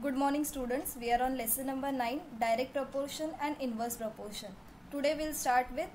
Good morning students. We are on lesson number 9 direct proportion and inverse proportion. Today we'll start with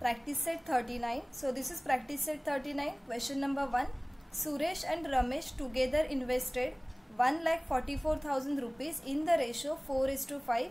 practice set 39. So this is practice set 39 question number 1. Suresh and Ramesh together invested 1 lakh 44,000 rupees in the ratio 4 is to 5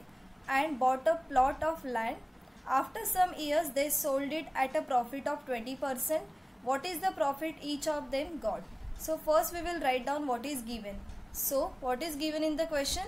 and bought a plot of land. After some years they sold it at a profit of 20%. What is the profit each of them got? So first we will write down what is given. So what is given in the question?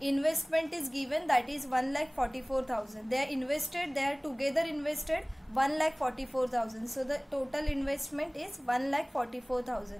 Investment is given that is 1 lakh 44,000. They are invested, they are together invested 1 lakh 44,000. So the total investment is 1 lakh 44,000.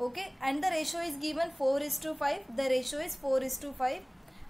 Okay and the ratio is given 4 is to 5. The ratio is 4 is to 5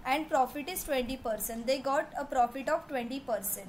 and profit is 20%. They got a profit of 20%.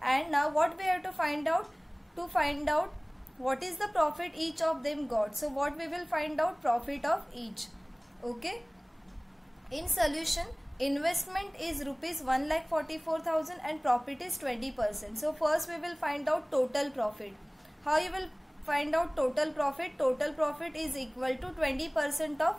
And now what we have to find out? To find out what is the profit each of them got. So what we will find out profit of each okay? In solution investment is rupees 1 lakh 44000 and profit is 20 percent. So first we will find out total profit. How you will find out total profit? Total profit is equal to 20 percent of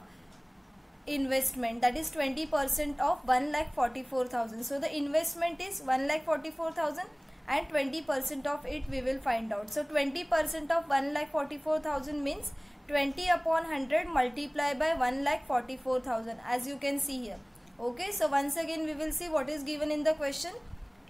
investment. That is 20 percent of 1 lakh 44000 so the investment is 1 lakh 44000 and 20 percent of it we will find out. So 20 percent of 1 lakh 44000 means 20 upon 100 multiply by 1 lakh 44,000 as you can see here. Okay, so once again we will see what is given in the question.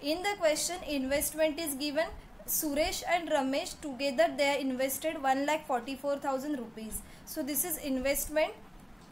In the question investment is given Suresh and Ramesh together they invested 1 lakh 44,000 rupees. So this is investment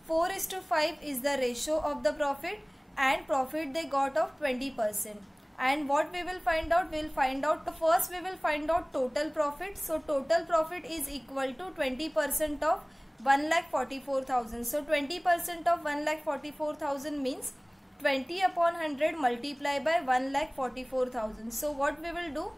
4 is to 5 is the ratio of the profit and profit they got of 20 percent and what we will find out we'll find out the first we will find out total profit. So total profit is equal to 20 percent of 1 lakh 44,000 so 20 percent of 1 lakh 44,000 means 20 upon 100 multiply by 1 lakh 44,000 so what we will do?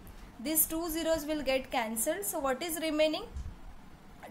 These two zeros will get cancelled. So what is remaining?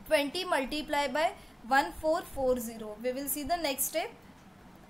20 multiply by 1440 we will see the next step.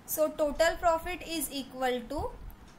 So total profit is equal to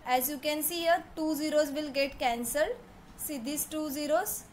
as you can see here two zeros will get cancelled. See these two zeros?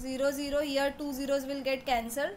0 0 here two zeros will get cancelled.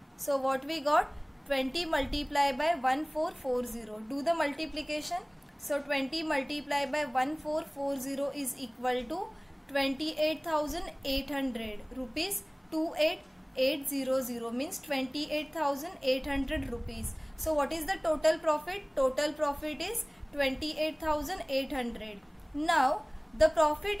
So what we got? 20 multiply by 1440 do the multiplication. So 20 multiply by 1440 is equal to 28800 rupees. 28800 means 28800 rupees. So what is the total profit? Total profit is 28,800. Now, the profit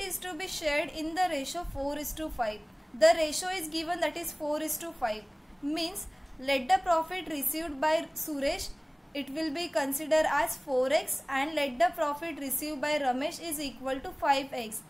is to be shared in the ratio 4 is to 5. The ratio is given that is 4 is to 5. Means, let the profit received by Suresh, it will be considered as 4x and let the profit received by Ramesh is equal to 5x.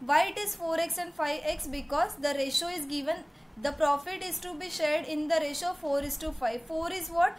Why it is 4x and 5x? Because the ratio is given, the profit is to be shared in the ratio 4 is to 5. 4 is what?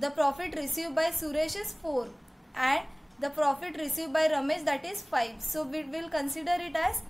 The profit received by Suresh is 4 and the profit received by Ramesh that is 5. So we will consider it as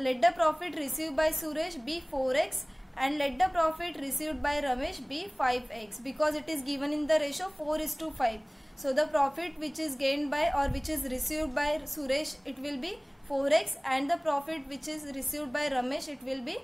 let the profit received by Suresh be 4x and let the profit received by Ramesh be 5x because it is given in the ratio 4 is to 5. So the profit which is gained by or which is received by Suresh it will be 4x and the profit which is received by Ramesh it will be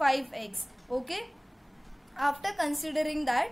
5x. Okay. After considering that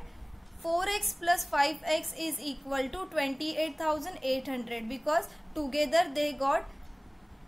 4x plus 5x is equal to 28,800 because together they got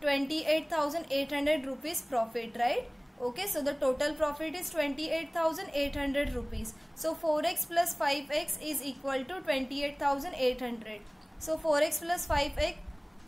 28,800 rupees profit right? Okay so the total profit is 28,800 rupees. So 4x plus 5x is equal to 28,800 so 4x plus 5x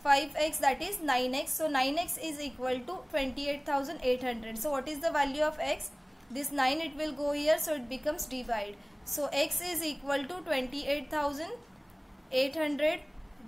5x that is 9x so 9x is equal to 28,800 so what is the value of x? This 9 it will go here so it becomes divide so x is equal to 28,800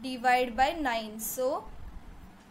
divided by 9. So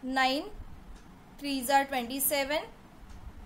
9 3s are 27,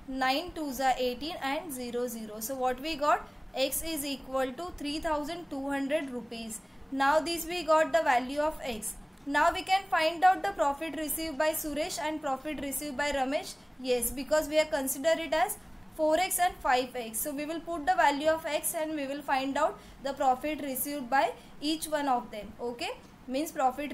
9 2s are 18 and 0 0. So what we got? x is equal to 3200 rupees. Now this we got the value of x. Now we can find out the profit received by Suresh and profit received by Ramesh. Yes, because we have considered it as 4x and 5x. So we will put the value of x and we will find out the profit received by each one of them. Okay. Means profit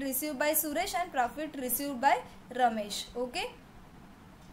received by Suresh and profit received by Ramesh. Okay.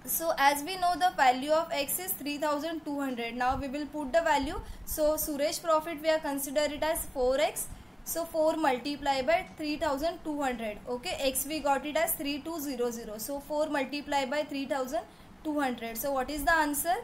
So as we know the value of x is 3200. Now we will put the value. So Suresh profit we are consider it as 4x. So 4 multiply by 3200. Okay, x we got it as 3200. So 4 multiply by 3200. So what is the answer?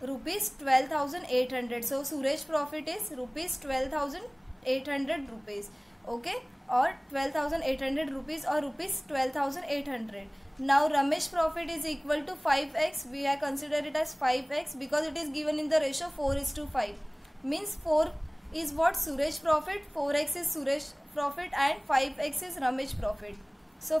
Rupees 12,800. So Suresh profit is rupees 12,800 rupees. Okay, or 12,800 rupees or rupees 12,800. Now Ramesh profit is equal to 5x. We are consider it as 5x because it is given in the ratio 4 is to 5. Means 4 is what Suresh profit, 4x is Suresh profit and 5x is Ramesh profit. So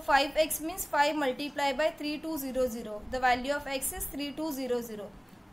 5x means 5 multiplied by 3200. The value of x is 3200.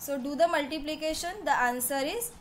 So do the multiplication. The answer is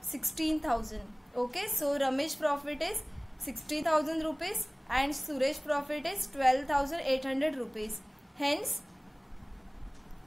16,000. Okay. So Ramesh profit is 60,000 rupees and Suresh profit is 12,800 rupees. Hence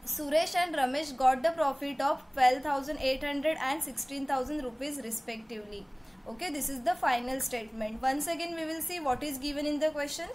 Suresh and Ramesh got the profit of 12,800 and 16,000 rupees respectively. Okay, this is the final statement. Once again, we will see what is given in the question.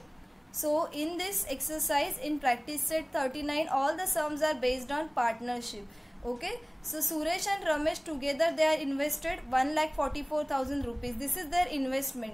So, in this exercise, in practice set 39, all the sums are based on partnership. Okay, so Suresh and Ramesh together, they are invested 1 lakh 44,000 rupees. This is their investment.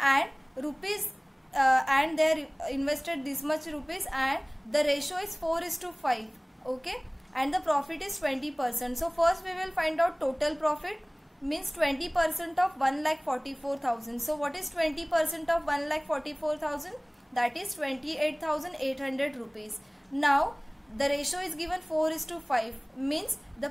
And rupees uh, and they are invested this much rupees and the ratio is 4 is to 5 okay? And the profit is 20% so first we will find out total profit means 20% of 1 lakh 44,000 so what is 20% of 1 lakh 44,000 that is 28,800 rupees. Now the ratio is given 4 is to 5 means the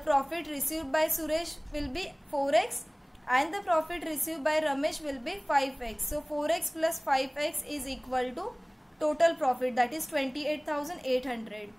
profit received by Suresh will be 4x and the profit received by Ramesh will be 5x. So 4x plus 5x is equal to total profit that is 28,800.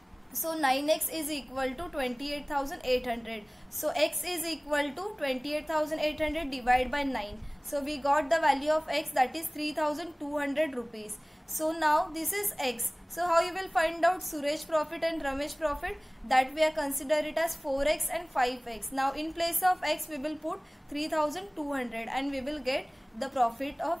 So 9x is equal to 28,800. So x is equal to 28,800 divided by 9. So we got the value of x that is 3,200 rupees. So now this is x. So how you will find out Suresh profit and Ramesh profit? That we are consider it as 4x and 5x. Now in place of x we will put 3200 and we will get the profit of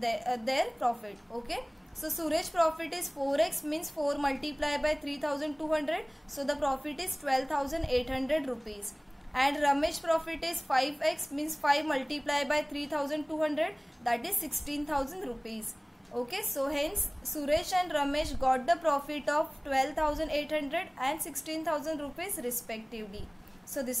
the, uh, their profit. Okay. So Suresh profit is 4x means 4 multiplied by 3200. So the profit is 12,800 rupees. And Ramesh profit is 5x means 5 multiplied by 3200 that is 16,000 rupees. Okay, so hence Suresh and Ramesh got the profit of 12,800 and 16,000 rupees respectively. So this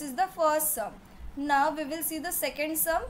is the first sum. Now we will see the second sum.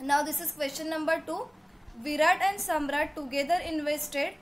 Now this is question number 2. Virat and Samrat together invested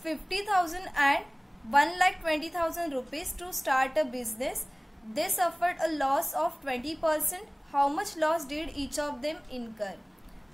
50,000 and 1 lakh 20,000 rupees to start a business. They suffered a loss of 20%. How much loss did each of them incur?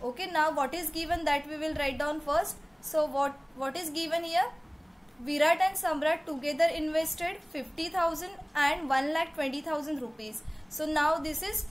Okay, now what is given that we will write down first. So what, what is given here? Virat and Samrat together invested 50,000 and 1 lakh 20,000 rupees. So now this is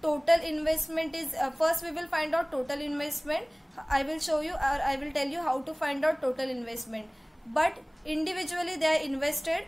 total investment is uh, first we will find out total investment I will show you or I will tell you how to find out total investment. But individually they are invested.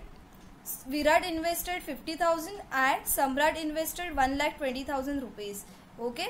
Virat invested 50,000 and Samrat invested 1 lakh 20,000 rupees. Okay.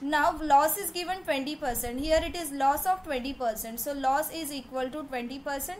Now loss is given 20%. Here it is loss of 20%. So loss is equal to 20%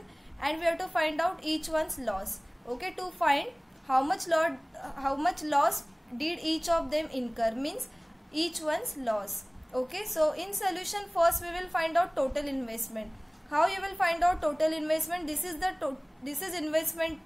and we have to find out each one's loss. Okay. To find how much loss, how much loss did each of them incur means each one's loss okay so in solution first we will find out total investment how you will find out total investment this is the this is investment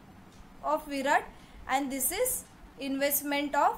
of virat and this is investment of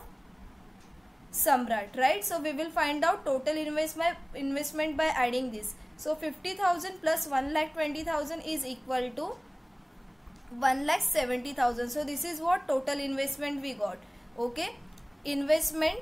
samrat right? So we will find out total investment investment by adding this. So 50000 plus 1 lakh 20000 is equal to 1 lakh 70000 so this is what total investment we got. Okay? Investment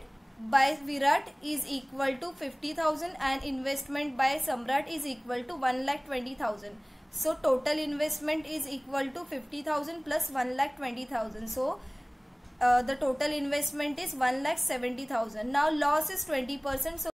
by Virat is equal to 50,000 and investment by Samrat is equal to 1 lakh 20,000. So total investment is equal to 50,000 plus 1 lakh 20,000. So uh, the total investment is 1 lakh 70,000. Now loss is 20%. So,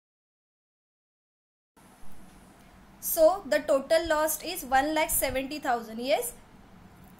so the total loss is 1 lakh 70,000. Yes.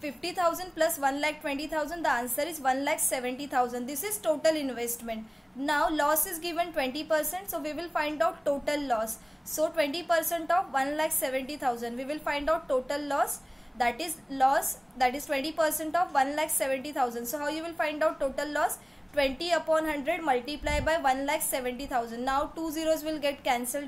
50,000 plus 1 lakh 20,000 the answer is 1 lakh 70,000 this is total investment now loss is given 20% so we will find out total loss so 20% of 1 lakh 70,000 we will find out total loss that is loss that is 20% of 1 lakh 70,000 so how you will find out total loss 20 upon 100 multiply by 1 lakh 70,000. Now two zeros will get cancelled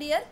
here.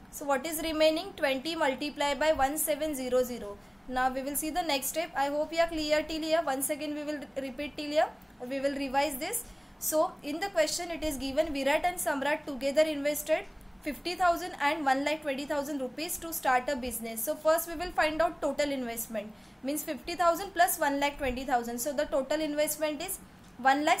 So what is remaining? 20 multiply by 1700. Now we will see the next step. I hope you are clear till here. Once again we will repeat till here. We will revise this. So in the question it is given Virat and Samrat together invested 50,000 and 1 lakh 20,000 rupees to start a business. So first we will find out total investment. Means 50,000 plus 1 lakh 20,000. So the total investment is 1 lakh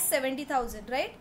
70,000 right?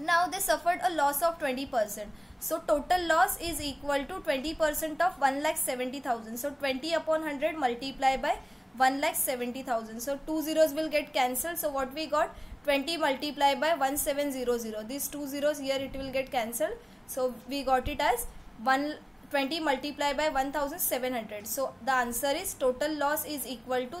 Now they suffered a loss of 20% so total loss is equal to 20% of 1 lakh 70,000 so 20 upon 100 multiply by 1 lakh 70,000 so two zeros will get cancelled. So what we got 20 multiply by 1700 these two zeros here it will get cancelled. So we got it as 1 20 multiply by 1700 so the answer is total loss is equal to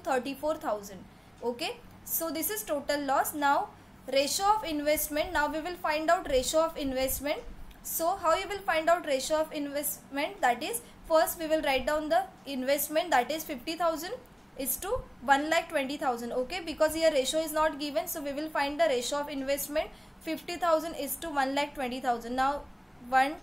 34000 okay? So this is total loss. Now ratio of investment. Now we will find out ratio of investment. So how you will find out ratio of investment? That is first we will write down the investment. That is 50000 is to 1 lakh 20000 okay because here ratio is not given so we will find the ratio of investment 50000 is to 1 lakh 20000 now 1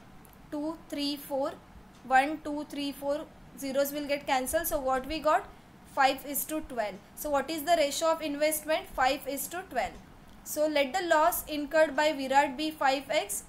2 3 4 1 2 3 4 zeros will get cancelled so what we got 5 is to 12. So what is the ratio of investment? 5 is to 12. So let the loss incurred by Virat be 5x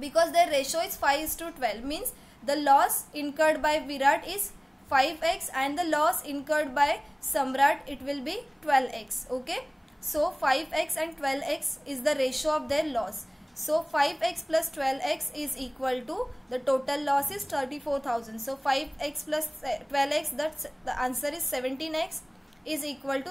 because their ratio is 5 is to 12 means the loss incurred by Virat is 5x and the loss incurred by Samrat it will be 12x okay. So 5x and 12x is the ratio of their loss. So 5x plus 12x is equal to the total loss is 34,000. So 5x plus eh, 12x that's the answer is 17x is equal to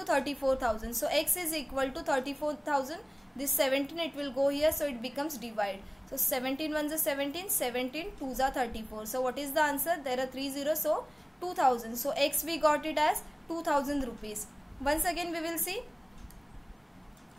34,000. So x is equal to 34,000. This 17 it will go here so it becomes divide. So 17 ones are 17, 17 twos are 34. So what is the answer? There are 3 zeros so 2000. So x we got it as 2000 rupees. Once again we will see.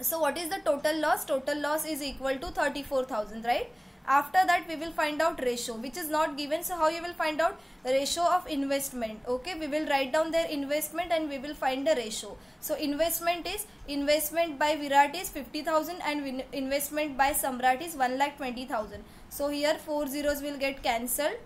So what is the total loss? Total loss is equal to 34000 right? After that we will find out ratio which is not given. So how you will find out? Ratio of investment. Okay we will write down their investment and we will find the ratio. So investment is investment by virat is 50000 and investment by samrat is 1 lakh 20000 so here four zeros will get cancelled.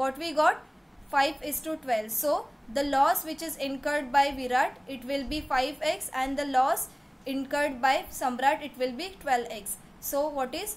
What we got 5 is to 12 so the loss which is incurred by virat it will be 5x and the loss incurred by Samrat it will be 12x. So what is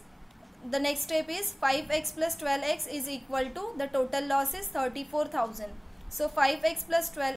the next step is 5x plus 12x is equal to the total loss is 34,000. So 5x plus 12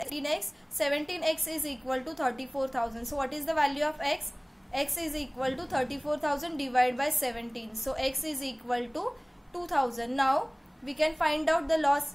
17x 17x is equal to 34,000. So what is the value of x? x is equal to 34,000 divided by 17. So x is equal to 2000. Now we can find out the loss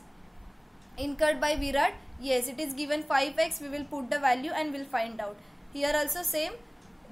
incurred by Virat. Yes, it is given 5x. We will put the value and we'll find out. Here also same.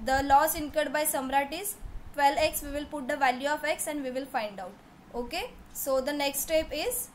The loss incurred by Samrat is 12x. We will put the value of x and we will find out. Okay. So the next step is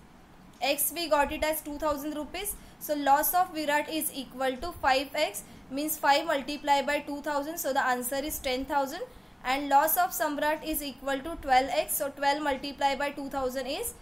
x we got it as 2000 rupees. So loss of Virat is equal to 5x means 5 multiplied by 2000. So the answer is 10,000 and loss of Samrat is equal to 12x. So 12 multiplied by 2000 is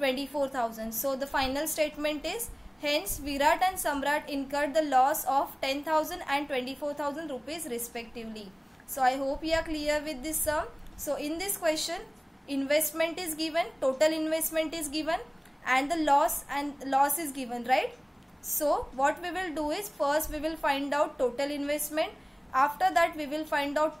24,000. So the final statement is Hence, Virat and Samrat incurred the loss of 10,000 and 24,000 rupees respectively. So, I hope you are clear with this sum. So, in this question, investment is given, total investment is given and the loss and loss is given, right? So, what we will do is first we will find out total investment. After that, we will find out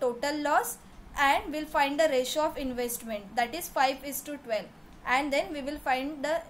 total loss and we'll find the ratio of investment that is 5 is to 12 and then we will find the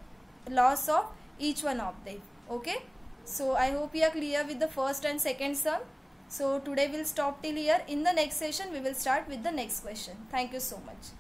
loss of each one of them. Okay? So i hope you are clear with the first and second sum. So today we'll stop till here. In the next session we will start with the next question. Thank you so much